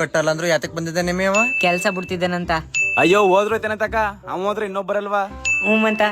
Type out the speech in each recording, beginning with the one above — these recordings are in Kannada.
ಕಟ್ಟಲ್ಲ ಅಂದ್ರೆ ಯಾತಕ್ ಬಂದಿದ್ದೆ ನಿಮ್ಮಿ ಅವ? ಕೆಲ್ಸ ಬಿಡ್ತಿದ್ದೇನಂತ. ಅಯ್ಯೋ ಹೋದ್ರೈತೇನೆ ತಕ ಅವ್ ಹೋದ್ರೆ ಇನ್ನೊಬ್ಬರಲ್ವಾ? ಹ್ಞೂಮಂತ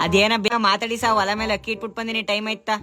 ಅದೇನ ಬೇಗ ಮಾತಾಡಿ ಸಾ ಹೊಲ ಮೇಲೆ ಅಕ್ಕಿ ಇಟ್ಬಿಟ್ಟು ಬಂದಿನಿ ಟೈಮ್ ಆಯ್ತಾ?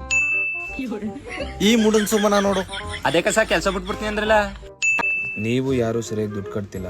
ಈ ಮುಡನ್ ಸುಮ್ಮನ ನೋಡು. ಅದೇ ಕಸ ಕೆಲಸ ಬಿಟ್ಬಿಡ್ತೀನಿ ಅಂದ್ರಲ್ಲ? ನೀವು ಯಾರು ಸರಿಯಾಗಿ ದುಡ್ಡು ಕಟ್ತಿಲ್ಲ.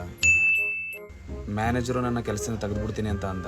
ಮ್ಯಾನೇಜರು ನನ್ನ ಕೆಲಸನ ತೆಗೆದ್ಬಿಡ್ತೀನಿ ಅಂತ ಅಂದ.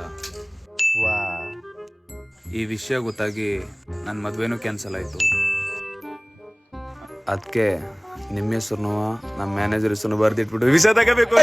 ವಾ. ಈ ವಿಷಯ ಗೊತ್ತಾಗಿ ನನ್ನ ಮದುವೆನೂ ಕ್ಯಾನ್ಸಲ್ ಆಯಿತು. ಅದಕ್ಕೆ ನಿಮ್ಮ ಹೆಸರು ನಮ್ಮ ಮ್ಯಾನೇಜರ್ ಹೆಸರು ಬರ್ದಿಟ್ಬಿಟ್ಟು ವಿಷಯ ತಗೋಬೇಕು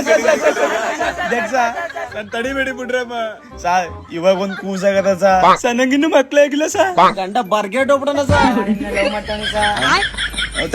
ನಾನು ತಡಿಬೇಡಿ ಬಿಡ್ರಮ್ಮ. ಸಾ ಇವಾಗ ಒಂದ್ ಕೂಸಾಗದ ಸಾ. ಸಾ ನಂಗಿನ್ನು ಮಕ್ಳೇ ಆಗಿಲ್ಲ ಸಾ. ಗಂಡ ಬರ್ಗೇಟ್ ಹೋಗ್ಬಿಡಣ ಸರ್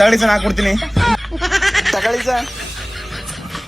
ತಗೊಳ್ಳಿ ಸಾ ನಾ ಕೊಡ್ತೀನಿ. ತಗೊಳ್ಳಿ ಸಾ.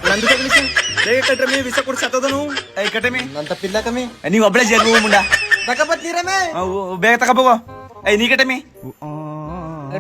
ನಂದು ತಗೊಳ್ಳಿ ಸಾ. ಬೇಗ ಕಟ್ರಮಿ ವಿಷ ಕೊಡ್ ಸತ್ತದನು ಐ ಕಟ್ರಮಿ ನನ್ ತಪ್ಪಿಲ್ಲ ಕಮ್ಮಿ. ನೀವ್ ಒಬ್ಳೆ ಜೇರ್ಗು ಮುಂಡ. ತಕಬತ್ತೀರಮೇ ಬೇಗ ತಗೋಬೋಗೋ ಐ ನೀ ಕಟಮಿ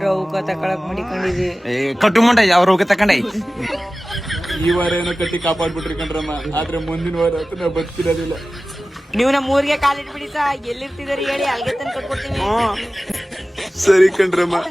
ರೌಕ ತಕೊಳಕ್ ಮಡಿಕೊಂಡಿದಿ ಏ ಕಟ್ಟು ಮುಂಡ ಯಾವ ರೋಗ ತಕೊಂಡ? ಈ ವಾರ ಏನೋ ಕಟ್ಟಿ ಕಾಪಾಡ್ಬಿಟ್ರಿ ಕಣ್ರಮ್ಮ. ಆದ್ರೆ ಮುಂದಿನ ವಾರ ನಾವು ಬದುಕಿರೋದಿಲ್ಲ ನೀವು ನಮ್ಮ ಊರಿಗೆ ಕಾಲಿಟ್ಬಿಡಿ ಸಾ. ಎಲ್ಲಿರ್ತಿದಾರಿ ಹೇಳಿ ಅಲ್ಲಿಗೆ ತಂದು ಕಟ್ಕೊಡ್ತೀನಿ ಸರಿ ಕಣ್ರಮ್ಮ.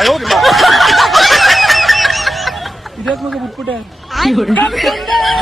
Ayo di mana? Mau kebut putih. Ayo di mana?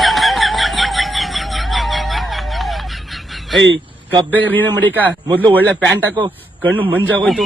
ಏಯ್, ಕಬ್ಬೆ ರೀನೇ ಮಡಿಕ. ಮೊದ್ಲು ಒಳ್ಳೆ ಪ್ಯಾಂಟ್ ಹಾಕು. ಕಣ್ಣು ಮಂಜಾಗೋಯ್ತು.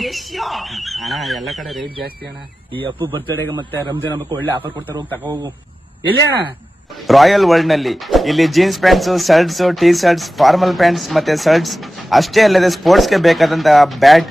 ಅಣ್ಣ, ಎಲ್ಲ ಕಡೆ ರೇಟ್ ಜಾಸ್ತಿ ಅಣ್ಣ. ಈ ಅಪ್ಪು ಬರ್ತ್ಡೇಗೆ ಮತ್ತೆ ರಂಜಾನ್ ಹಬ್ಬಕ್ಕೆ ಒಳ್ಳೆ ಆಫರ್ ಕೊಡ್ತಾರೆ ಹೋಗಿ ತಗೋ ಹೋಗು. ಎಲ್ಲಿ ಅಣ್ಣ? ರಾಯಲ್ ವರ್ಲ್ಡ್ನಲ್ಲಿ. ಇಲ್ಲಿ jeans pants shirts T shirts formal pants ಮತ್ತೆ ಶರ್ಟ್ಸ್ ಅಷ್ಟೇ ಅಲ್ಲದೆ ಸ್ಪೋರ್ಟ್ಸ್ಗೆ ಬೇಕಾದಂತಹ ಬ್ಯಾಟ್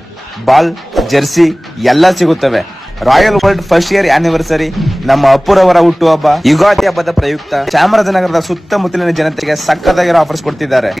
ಬಾಲ್ ಜೆರ್ಸಿ ಎಲ್ಲ ಸಿಗುತ್ತವೆ. Royal world first year anniversary ನಮ್ಮ ಅಪ್ಪುರವರ ಹುಟ್ಟುಹಬ್ಬ ಯುಗಾದಿ ಹಬ್ಬದ ಪ್ರಯುಕ್ತ. ಚಾಮರಾಜನಗರದ ಸುತ್ತಮುತ್ತಲಿನ ಜನತೆಗೆ ಸಕ್ಕತ್ತಾಗಿರೋ ಆಫರ್ಸ್ ಕೊಡ್ತಿದ್ದಾರೆ.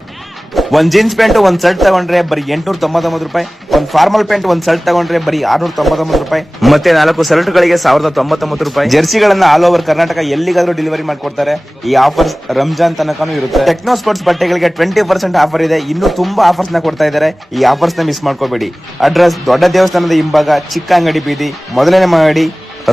ಒಂದ್ ಜೀನ್ಸ್ ಪ್ಯಾಂಟ್ ಒಂದ್ ಶರ್ಟ್ ತಗೊಂಡ್ರೆ ಬರೀ ಎಂಟ್ನೂರ ತೊಂಬತ್ತೊಂಬತ್ತು ರೂಪಾಯಿ. ಒಂದ್ ಫಾರ್ಮಲ್ ಪ್ಯಾಂಟ್ ಒಂದ್ ಶರ್ಟ್ ತಗೊಂಡ್ರೆ ಬರೀ ಆರ್ನೂರ ತೊಂಬತ್ತೊಂಬತ್ತು ರೂಪಾಯಿ. ಮತ್ತೆ ನಾಲ್ಕು ಶರ್ಟ್ ಗಳಿಗೆ ಸಾವಿರದ ತೊಂಬತ್ತೊಂಬತ್ತು ರೂಪಾಯಿ. ಜೆರ್ಸಿಗಳನ್ನ ಆಲ್ ಓವರ್ ಕರ್ನಾಟಕ ಎಲ್ಲಿಗಾದ್ರೂ ಡೆಲಿವರಿ ಮಾಡ್ಕೊಡ್ತಾರೆ. ಈ ಆಫರ್ಸ್ ರಂಜಾನ್ ತನಕನೂ ಇರುತ್ತೆ. ಟೆಕ್ನೋ ಸ್ಪೋರ್ಟ್ಸ್ ಬಟ್ಟೆಗಳಿಗೆ ಟ್ವೆಂಟಿ ಪರ್ಸೆಂಟ್ ಆಫರ್ ಇದೆ. ಇನ್ನು ತುಂಬಾ ಆಫರ್ಸ್ನ ಕೊಡ್ತಾ ಇದ್ದಾರೆ. ಈ ಆಫರ್ಸ್ನ ಮಿಸ್ ಮಾಡ್ಕೋಬೇಡಿ. ಅಡ್ರೆಸ್ ದೊಡ್ಡ ದೇವಸ್ಥಾನದ ಹಿಂಭಾಗ ಚಿಕ್ಕ ಅಂಗಡಿ ಬೀದಿ. ಮೊದಲನೇ ಮಹಡಿ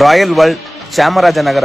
ರಾಯಲ್ ವರ್ಲ್ಡ್ ಚಾಮರಾಜನಗರ.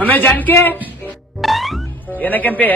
ಆಮೇಲೆ ಜಾನ್ಕಿ ಕೆಂಪಿ?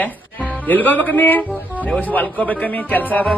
ಎಲ್ಗೋಗ್ಬೇಕಮ್ಮಿ ದೇವಸಿ ಹೊಲ್ಕೋಬೇಕಮ್ಮಿ ಕೆಲ್ಸ ಅದ.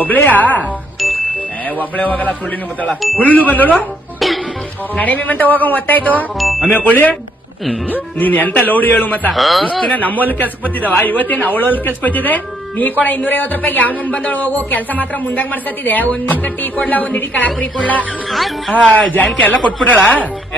ಒಬ್ಳೆಯಾ? ಏ ಒಬ್ಳೆ ಹೋಗಲ್ಲ ಕುಳ್ಳಿನ ಬತ್ತಾಳ ಹುಳ್ಳು ಬಂದಳು? ನಡಿಮಿ ಮಂತ ಹೋಗ ಒತ್ತಾಯ್ತು ಅಮ್ಮ ಕುಳ್ಳಿ? ನೀನ್ ಎಂತ ಲೌಡಿ ಹೇಳು ಮತ್ತ. ಇಷ್ಟ ದಿನ ನಮ್ಮಲ್ಲಿ ಕೆಲ್ಸಕ್ಕೆ ಬತ್ತಿದವ ಇವತ್ತೇನ್ ಅವಳಲ್ಲಿ ಕೆಲ್ಸ ಬತ್ತಿದೆ ನೀ ಕೊಡ ಇನ್ನೂರ ಐವತ್ತು ರೂಪಾಯಿ ಯಾವ ಮುಂದ್ ಬಂದಳು ಹೋಗು ಕೆಲಸ ಮಾತ್ರ ಮುಂದಾಗ ಮಾಡ್ಸತ್ತಿದೆ. ಒಂದ್ ಟೀ ಕೊಡ್ಲ ಒಂದ್ ಇಡೀ ಕಳಾಪುರಿ ಕೊಡ್ಲಾ? ಹಾ ಜಾನ್ಕಿ ಎಲ್ಲ ಕೊಟ್ಬಿಡಳ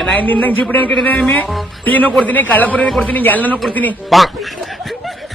ನಾನ್ ನಿನ್ನಂಗ್ ಜಿಪಿಡಿ ಅನ್ಕೊಂಡಿದ್ದೆ ನಿಮ್ಮಿ ಟೀನು ಕೊಡ್ತೀನಿ ಕಳ್ಳಪುರಿ ಕೊಡ್ತೀನಿ ಎಲ್ಲನೂ ಕೊಡ್ತೀನಿ.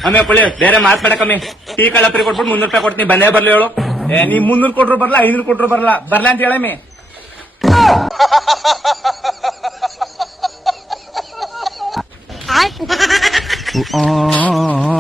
ಆಮೇಲೆ ಕೊಳ್ಳಿ ಬೇರೆ ಮಾತಾಡಕಮ್ಮಿ ಟೀ ಕಳ್ಳಪುರಿ ಕೊಟ್ಬಿಟ್ಟು ಮುನ್ನೂರು ರೂಪಾಯಿ ಕೊಡ್ತೀನಿ ಬಂದೇ ಬರ್ಲಿ ಹೇಳು. ಏ ನೀ ಮುನ್ನೂರು ಕೊಟ್ರು ಬರ್ಲಾ ಐನೂರ್ ಕೊಟ್ರು ಬರ್ಲಾ? ಬರ್ಲಾ ಅಂತ ಹೇಳಮ್ಮಿ.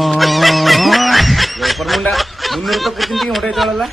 ಮುಂಡ ಮುನ್ನೂರು ರೂಪಾಯಿ ಕೊಡ್ತೀನಿ ಹೊಡೆಯ್ತಾಳಲ್ಲ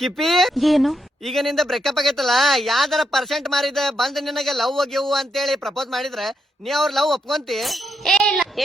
ಕಿಪಿ ಏನು? ಈಗ ನಿಂದ ಬ್ರೇಕಪ್ ಆಗೈತಲ್ಲ ಯಾವ್ದಾರ ಪರ್ಸೆಂಟ್ ಮಾರಿದ ಬಂದ್ ನಿನಗೆ ಲವ್ ಹೋಗ್ಯವು ಅಂತೇಳಿ ಪ್ರಪೋಸ್ ಮಾಡಿದ್ರೆ ನೀ ಅವ್ರ ಲವ್ ಒಪ್ಕೊಂತಿ?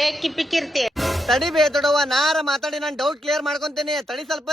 ಏ ಕಿಪಿ ಕಿರ್ತಿ. ತಡಿ ಬೇ ದೊಡವ ನಾರ ಮಾತಾಡಿ ನಾನು ಡೌಟ್ ಕ್ಲಿಯರ್ ಮಾಡ್ಕೊಂತೀನಿ. ತಡಿ ಸ್ವಲ್ಪ.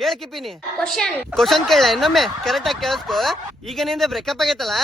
ಹೇಳ್ ಕಿಪಿನಿ ಕ್ವಶನ್ ಕ್ವಶನ್ ಕೇಳ ಇನ್ನೊಮ್ಮೆ ಕರೆಕ್ಟ್ ಆಗಿ ಕೇಳಿಸ್ಕೊ. ಈಗ ನಿಂದ ಬ್ರೇಕಪ್ ಆಗೈತಲ್ಲ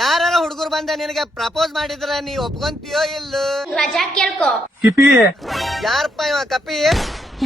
ಯಾರ ಹುಡುಗರು ಬಂದ ನಿನಗೆ ಪ್ರಪೋಸ್ ಮಾಡಿದ್ರ ನೀ ಒಪ್ಕೊಂತೀಯೋ ಇಲ್ಲ? ರಜಾ ಕೇಳ್ಕೊ. ಕಿಪಿ ಯಾರಪ್ಪ ಇವ ಕಪಿ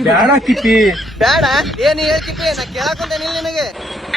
ಬೇಡ ಕಿಪಿ ಬೇಡ? ಏನ್ ಹೇಳ್ ಕಿಪಿ ನಾ ಕೇಳಾಕೊಂತೇನಿಲ್ಲ ನಿನಗೆ.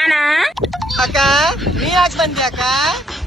ಅಣ್ಣ. ಅಕ್ಕ ನೀ ಯಾಕೆ ಬಂದಿ ಅಕ್ಕ?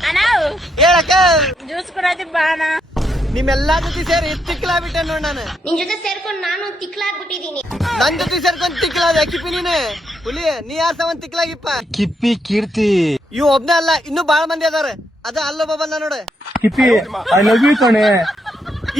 ಅಣ್ಣ. ಹೇಳಕ್ಕ. ಜ್ಯೂಸ್ ಕೊಡತಿ ಬಾ ಅಣ್ಣ. ನಿಮ್ಮೆಲ್ಲಾ ಜೊತೆ ಸೇರಿ ತಿಕ್ಲಾಬಿಟ್ಟೆ ನೋಡ್ ನಾನು. ನಿನ್ ಜೊತೆ ಸೇರ್ಕೊಂಡು ನಾನು ತಿಕ್ಲಾಗ್ಬಿಟ್ಟಿದೀನಿ ನನ್ ಜೊತೆ ಸೇರ್ಕೊಂಡ್ ತಿಕ್ಲಾದ ಕಿಪಿ ನೀನೆ. ಹುಲಿ ನೀ ಯಾರ ಸವನ್ ತಿಕ್ಲಾಗಿಪ್ಪ? ಕಿಪ್ಪಿ ಕೀರ್ತಿ. ಇವ್ ಒಬ್ನೇ ಅಲ್ಲ ಇನ್ನು ಬಾಳ ಮಂದಿ ಅದಾರ. ಅದ ಅಲ್ಲೊಬ್ಬ ಬಂದ ನೋಡು. ಕಿಪ್ಪಿ ಐ ಲವ್ ಯು ಕಣೆ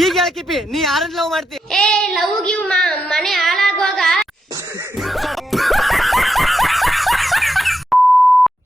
ಈಗ ಹೇಳ ಕಿಪ್ಪಿ ನೀ ಯಾರನ್ನ ಲವ್ ಮಾಡ್ತಿ? ಏ ಲವ್ ಗಿವ್ ಮನೆ ಹಾಳಾಗುವಾಗ.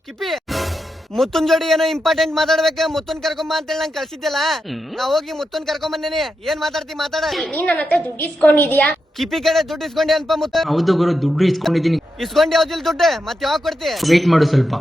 ಕಿಪಿ ಮುತ್ತುನ್ ಜೋಡಿ ಏನೋ ಇಂಪಾರ್ಟೆಂಟ್ ಮಾತಾಡ್ಬೇಕು ಮುತ್ತುನ್ ಕರ್ಕೊಂಬ ಅಂತೇಳಿ ನಂಗೆ ಕಳ್ಸಿದ್ದಿಲ್ಲ ನಾ ಹೋಗಿ ಮುತ್ತುನ್ ಕರ್ಕೊಂಡ್ ಬಂದೇನಿ. ಏನ್ ಮಾತಾಡ್ತಿ ಮಾತಾಡ. ನೀನ್ ನನ್ನ ಹತ್ರ ದುಡ್ಡು ಇಸ್ಕೊಂಡಿದ್ಯಾ? ಕಿಪಿ ಕಡೆ ದುಡ್ಡು ಇಸ್ಕೊಂಡಿ ಅನ್ಪ ಮುತ್ತ. ಹೌದು ಗುರು ದುಡ್ಡು ಇಸ್ಕೊಂಡಿದ್ದೀನಿ. ಇಸ್ಕೊಂಡಿ ಯಾವ್ದಿಲ್ ದುಡ್ಡು ಮತ್ತೆ ಯಾವಾಗ ಕೊಡ್ತಿ? ವೇಟ್ ಮಾಡು ಸ್ವಲ್ಪ.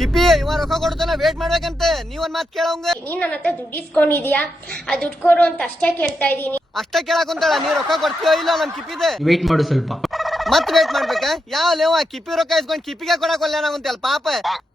ಕಿಪಿ ಇವ ರೊಕ್ಕ ಕೊಡ್ತಾನ ವೇಟ್ ಮಾಡ್ಬೇಕಂತ. ನೀವ್ ಒಂದ್ ಮಾತ್ ಕೇಳೋಂಗ ನೀನ್ ನನ್ನ ಹತ್ರ ದುಡ್ಡು ಇಸ್ಕೊಂಡಿದ್ಯಾ? ಆ ದುಡ್ಡು ಕೊಡು ಅಂತ ಅಷ್ಟೇ ಕೇಳ್ತಾ ಇದೀನಿ ಅಷ್ಟೇ ಕೇಳಕ್ ಕುಂತಾಳ ನೀ ರೊಕ್ಕ ಕೊಡ್ತೀಯೋ ಇಲ್ಲ ನಮ್ ಕಿಪಿದೆ. ವೇಟ್ ಮಾಡು ಸ್ವಲ್ಪ. ಮತ್ ವೇಟ್ ಮಾಡ್ಬೇಕ? ಯಾವ ಲೇವ? ಕಿಪಿ ರೊಕ್ಕ ಇಸ್ಕೊಂಡ್ ಕಿಪಿಗೆ ಕೊಡಕ್ ಒಲ್ಲೆ ನಾವಂತಲ್ ಪಾಪ?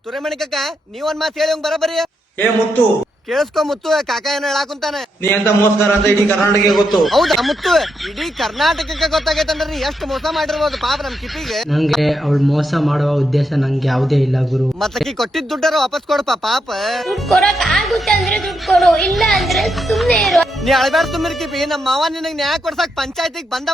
ತುರೆಮಣಿಕಕ್ಕ ನೀವ್ ಒಂದ್ ಮಾತು ಹೇಳಿ ಬರಬರಿ? ಏ ಮುತ್ತು. ಕೇಳಿಸ್ಕೊ ಮುತ್ತು ಕಾಕ ಏನ್ ಹೇಳಾಕುಂತಾನೆ ನೀ ಎಂತ ಮೋಸ್ಕರ ಅಂತ ಇಡೀ ಕರ್ನಾಟಕ ಗೊತ್ತು? ಹೌದಾ ಮುತ್ತು ಇಡೀ ಕರ್ನಾಟಕಕ್ಕೆ ಗೊತ್ತಾಗೈತಂದ್ರೆ ನೀ ಎಷ್ಟು ಮೋಸ ಮಾಡಿರ್ಬೋದು ಪಾಪ ನಮ್ ಕಿಪಿಗೆ. ನಂಗೆ ಅವಳು ಮೋಸ ಮಾಡುವ ಉದ್ದೇಶ ನಂಗೆ ಯಾವುದೇ ಇಲ್ಲ ಗುರು. ಮತ್ತಕಿ ಕೊಟ್ಟಿದ್ ದುಡ್ಡಾರ ವಾಪಸ್ ಕೊಡಪ್ಪ ಪಾಪ. ದುಡ್ಡು ಕೊಡಕ್ ಆಗುತ್ತೆ ಅಂದ್ರೆ ದುಡ್ಡು ಕೊಡು ಇಲ್ಲ ಅಂದ್ರೆ ಸುಮ್ನೆ ಇರು. ನೀ ಅಳಬೇಡ ತುಂಬಿರ್ ಕಿಪಿ ನಮ್ಮ ಮಾವ ನಿನಗ್ ನ್ಯಾಯ ಕೊಡ್ಸಕ್ ಪಂಚಾಯತಿಗ್ ಬಂದ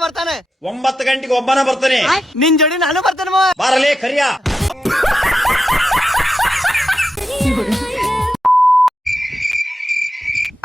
ಬರ್ತಾನೆ. ಒಂಬತ್ತು ಗಂಟೆಗೆ ಒಬ್ಬನ ಬರ್ತಾನೆ. ನಿನ್ ಜೋಡಿ ನಾನು ಬರ್ತೇನೆ ಮಾವ. ಬಾರಲೇ ಕರಿಯ.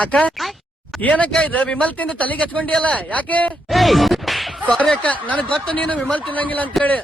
ಅಕ್ಕ? ಏನಕ್ಕ ಇದು? ವಿಮಲ್ ತಿಂದು ತಲೆಗೆ ಹಚ್ಕೊಂಡಿಯಲ್ಲ? ಯಾಕೆ? ಸಾರಿ ಅಕ್ಕ ನನಗ್ ಗೊತ್ತು ನೀನು ವಿಮಲ್ ತಿನ್ನಂಗಿಲ್ಲ ಅಂತ ಹೇಳಿ.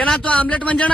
ಏನಾಯ್ತು ಆಮ್ಲೆಟ್ ಮಂಜಣ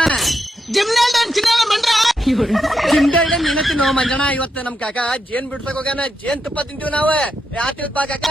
ಜಿಮ್ಡಲ್ಡನ್ ನೀನ ತಿನ್ನೋ ಮಂಜಣ ಇವತ್ತ ನಮ್ ಕಾಕ ಜೇನ್ ಬಿಡ್ಸಕ್ ಹೋಗ್ಯಾನ. ಜೇನ್ ತುಪ್ಪ ತಿಂತೀವಿ ನಾವ್. ಯಾ ತಿಳ್ಪಾ ಕಾಕ?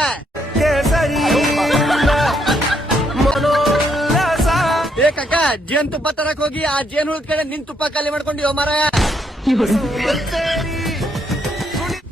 ಏ ಕಾಕ ಜೇನ್ ತುಪ್ಪ ತರಕ್ ಹೋಗಿ ಆ ಜೇನ್ ಹುಳದ ಕಡೆ ನಿನ್ ತುಪ್ಪ ಖಾಲಿ ಮಾಡ್ಕೊಂಡಿವ ಮಾರಾಯ.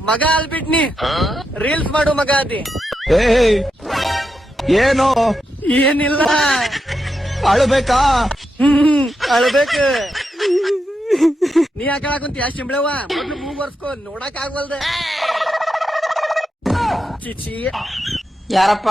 ಮಗ ಅಲ್ಬಿಟ್ನಿ ರೀಲ್ಸ್ ಮಾಡು ಮಗ ಅದಿ. ಏನು? ಏನಿಲ್ಲ. ಅಳ್ಬೇಕಾ? ಹ್ಮ್ ಅಳ್ಬೇಕು. ನೀ ಯಾಕೆ ಕುಂತಿ ಶಿಂಬಳವ ಮೊದ್ಲು ಮೂಗ್ ಒರ್ಸ್ಕೊ ನೋಡಕ್ ಆಗ್ವಲ್ದ. ಚಿಚಿ. ಯಾರಪ್ಪ?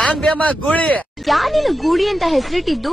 ನಾನ್ ಬೇಮ ಗೂಳಿ. ಯಾರಿನ ಗೂಳಿ ಅಂತ ಹೆಸರಿಟ್ಟಿದ್ದು?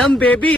ನಮ್ ಬೇಬಿ.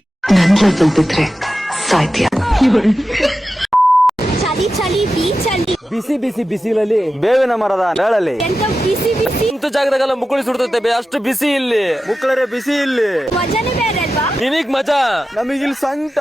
ಚಳಿ ಚಳಿ ಬೀ ಚಳಿ. ಬಿಸಿ ಬಿಸಿ ಬಿಸಿಲಲ್ಲಿ ಬೇವಿನ ಮರದ ನೆರಳಲ್ಲಿ. ಎಂತ ಬಿಸಿ ಬಿಸಿ. ಇಂತ ಜಾಗದಾಗೆಲ್ಲ ಮುಕ್ಕಳಿ ಸುಡ್ತೈತೆ ಬೇ ಅಷ್ಟು ಬಿಸಿ ಇಲ್ಲಿ. ಮುಕ್ಕಳರೆ ಬಿಸಿ ಇಲ್ಲಿ. ಮಜಾನೇ ಬೇರೆ ಅಲ್ವಾ? ನಿನಗ್ ಮಜಾ? ನಮಗಿಲ್ ಸಂಕಟ.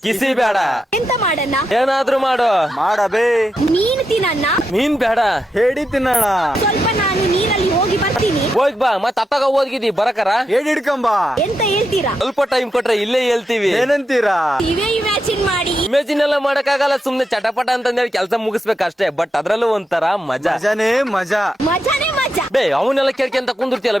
ಕಿಸಿ ಬೇಡ. ಎಂತ ಮಾಡಣ್ಣ? ಏನಾದ್ರೂ ಮಾಡು. ಮಾಡಬೇ ನೀನ್ ತಿನ್ನಣ್ಣ? ನೀನ್ ಬೇಡ. ಹೇಳಿ ತಿನ್ನೋಣ. ಸ್ವಲ್ಪ ನಾನು ನೀರಲ್ಲಿ ಹೋಗಿ ಬರ್ತೀನಿ. ಹೋಗ್ ಬಾ ಮತ್ ಅತ್ತಾಗ ಹೋಗಿದಿ ಬರಕರ. ಹೇಳಿ ಹಿಡ್ಕೊಂಬಾ ಎಂತ ಹೇಳ್ತೀರಾ? ಸ್ವಲ್ಪ ಟೈಮ್ ಕೊಟ್ರೆ ಇಲ್ಲೇ ಹೇಳ್ತೀವಿ. ಏನಂತೀರಾ? ಇವೇ ಇಮ್ಯಾಜಿನ್ ಮಾಡಿ. ಇಮೇಜಿನ್ ಎಲ್ಲ ಮಾಡಕ್ಕಾಗಲ್ಲ ಸುಮ್ನೆ ಚಟಪಟ ಅಂತಂದೇಳಿ ಕೆಲಸ ಮುಗಿಸ್ಬೇಕಷ್ಟೇ. ಬಟ್ ಅದ್ರಲ್ಲೂ ಒಂಥರ ಮಜಾ. ಮಜಾನೇ ಮಜಾ. ಮಜಾನೇ ಮಜಾ. ಬೇ ಅವನ್ನೆಲ್ಲ ಕೇಳ್ಕೊಂತ ಕುಂದಿರ್ತಿಯಲ್ಲ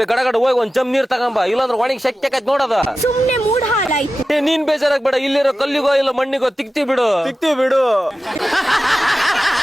ಬೇ ಗಡಗಡ ಹೋಗಿ ಒಂದ್ ಚಮ್ ನೀರ್ ತಗೊಂಬ. ಇಲ್ಲಾಂದ್ರೆ ಒಣಗಿ ಶಕ್ತಿ ಆಕೈತ್ ನೋಡದ. ಸುಮ್ನೆ ಮೂಡ್ ಹಾಳಾಯ್ತು. ಏ, ನೀನ್ ಬೇಜಾರಾಗ್ಬೇಡ ಇಲ್ಲಿರೋ ಕಲ್ಲಿಗೋ ಇಲ್ಲ ಮಣ್ಣಿಗೋ ತಿಕ್ತಿ ಬಿಡು. ತಿಕ್ತಿ ಬಿಡು.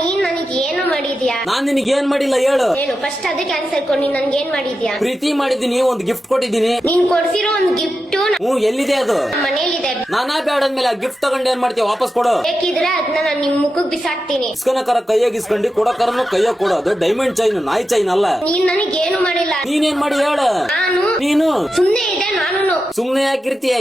ನೀನ್ ನನಗೆ ಏನು ಮಾಡಿದ್ಯಾ? ನಾನ್ ನಿನಗೆ ಏನ್ ಮಾಡಿಲ್ಲ ಹೇಳು. ಏನು ಫಸ್ಟ್ ಅದಕ್ಕೆ ಆನ್ಸರ್ ಕೊಡ್ ನೀನ್ ನನ್ಗೆ ಏನ್ ಮಾಡಿದ್ಯಾ? ಪ್ರೀತಿ ಮಾಡಿದೀನಿ ಒಂದ್ ಗಿಫ್ಟ್ ಕೊಟ್ಟಿದ್ದೀನಿ. ನೀನ್ ಕೊಡ್ಸಿರೋ ಒಂದ್ ಗಿಫ್ಟ್ ಹ್ಞೂ ಎಲ್ಲಿದೆ ಅದು? ಮನೇಲಿದೆ. ನಾನಾ ಬೇಡ ಅಂದ್ಮೇಲೆ ಆ ಗಿಫ್ಟ್ ತಗೊಂಡು ಏನ್ ಮಾಡ್ತೀಯ? ವಾಪಸ್ ಕೊಡು. ಬೇಕಿದ್ರೆ ಅದನ್ನ ನಾನು ನಿಮ್ ಮುಖಕ್ ಬಿಸಾಕ್ತೀನಿ. ಇಸ್ಕನಕರ ಕೈಯಾಗ ಇಸ್ಕೊಂಡು ಕೊಡಕರನು ಕೈಯಾಗ ಕೊಡು. ಅದು ಡೈಮಂಡ್ ಚೈನ್ ನಾಯಿ ಚೈನ್ ಅಲ್ಲ. ನೀನ್ ನನಗೆ ಏನು ಮಾಡಿಲ್ಲ? ನೀನೇನ್ ಮಾಡಿ ಹೇಳು. ನಾನು ನೀನು. ಸುಮ್ನೆ ಇದೆ ನಾನು ಸುಮ್ನೆ ಯಾಕಿರ್ತೀಯ?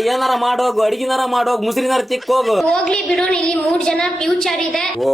ಏನಾರ ಮಾಡೋಗು ಅಡಿಗಿನಾರ ಮಾಡೋಗು ಮುಸ್ರಿನಾರ ತಿಕ್ಕೋಗು. ಹೋಗ್ಲಿ ಬಿಡು ಇಲ್ಲಿ ಮೂರ್ ಜನ ಫ್ಯೂಚರ್ ಇದೆ. ಓ.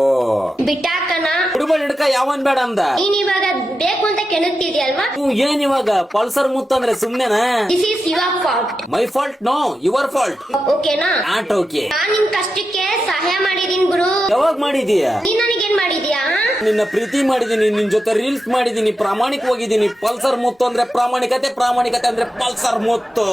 ಬಿಟ್ಟಾಕನ ಹುಡುಬಲ್ ಹಿಡ್ಕ ಯಾವನ್ ಬೇಡ ಅಂದ? ನೀನ್ ಇವಾಗ ಬೇಕು ಅಂತ ಕೆಣಕ್ತಿದ್ಯಲ್ವಾ? ಏನ್ ಇವಾಗ? ಪಲ್ಸರ್ ಮುತ್ತಂದ್ರೆ ಸುಮ್ನೆನಾ? This is your fault my fault no your fault ಓಕೆನಾ? ನಾಟ್ ಓಕೆ ನಾನ್ ನಿನ್ ಕಷ್ಟಕ್ಕೆ ಸಹಾಯ ಮಾಡಿದೀನಿ ಗುರು. ಯಾವಾಗ ಮಾಡಿದೀಯ? ನೀನ್ ನನಗೇನ್ ಮಾಡಿದ್ಯಾ? ನಿನ್ನ ಪ್ರೀತಿ ಮಾಡಿದೀನಿ ನಿನ್ ಜೊತೆ ರೀಲ್ಸ್ ಮಾಡಿದೀನಿ ಪ್ರಾಮಾಣಿಕವಾಗಿದ್ದೀನಿ ಪಲ್ಸರ್ ಮುತ್ತು ಅಂದ್ರೆ ಪ್ರಾಮಾಣಿಕತೆ ಪ್ರಾಮಾಣಿಕತೆ ಅಂದ್ರೆ ಪಲ್ಸರ್ ಮುತ್ತು.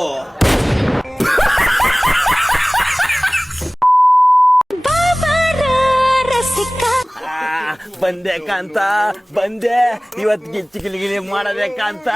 ಬಂದೆ ಕಾಂತ, ಬಂದೆ. ಇವತ್ ಗಿಚ್ಚಿ ಗಿಲಿಗಿಲಿ ಮಾಡಬೇಕಂತ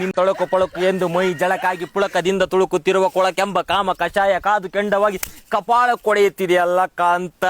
ನಿಮ್ ತೊಳಕು ಪೊಳಕು ಎಂದು ಮೈ ಜಳಕಾಗಿ ಪುಳಕದಿಂದ ತುಳುಕುತ್ತಿರುವ ಕೊಳಕೆಂಬ ಕಾಮ ಕಷಾಯ ಕಾದು ಕೆಂಡವಾಗಿ ಕಪಾಳ ಕೊಡೆಯುತ್ತಿದೆಯಲ್ಲ ಕಾಂತ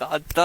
ಕಾಂತ.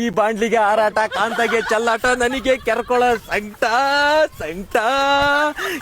ಈ ಬಾಂಡ್ಲಿಗೆ ಹಾರಾಟ, ಕಾಂತಾಗೆ ಚಲ್ಲಾಟ, ನನಗೆ ಕೆರ್ಕೊಳ ಸಂಕಟ ಸಂಕಟ.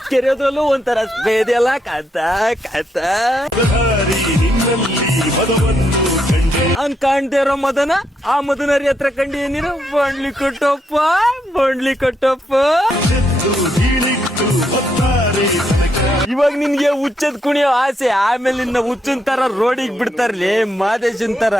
ಕೆರೆಯೋದ್ರಲ್ಲೂ ಒಂಥರ ಸ್ಪೇದಿಯಲ್ಲ ಕಾಂತ ಕಾಂತ ಕಾಣ್ತಿರೋ ಮದನ, ಆ ಮದನರಿ ಹತ್ರ ಕಂಡು ಏನಿರೋ ಬಾಂಡ್ಲಿ ಕೊಟ್ಟಪ್ಪ ಬಾಂಡ್ಲಿ ಕೊಟ್ಟಪ್ಪ. ಇವಾಗ ನಿನ್ಗೆ ಹುಚ್ಚದ್ ಕುಣಿಯೋ ಆಸೆ ಆಮೇಲೆ ನಿನ್ನ ಹುಚ್ಚನ್ ತರ ರೋಡಿಗೆ ಬಿಡ್ತಾರಲಿ, ಮಾದೇಶನ್ ತರ.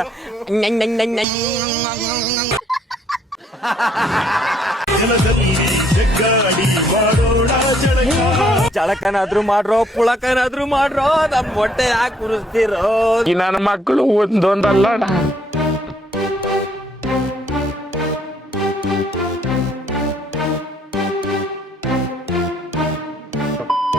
ಜಳಕನಾದ್ರೂ ಮಾಡ್ರೋ ಪುಳಕನಾದ್ರೂ ಮಾಡ್ರೋ ನಮ್ ಹೊಟ್ಟೆ ಯಾಕೆ ಕುರಿಸ್ತಿರೋ ನನ್ನ ಮಕ್ಕಳು ಒಂದೊಂದಲ್ಲ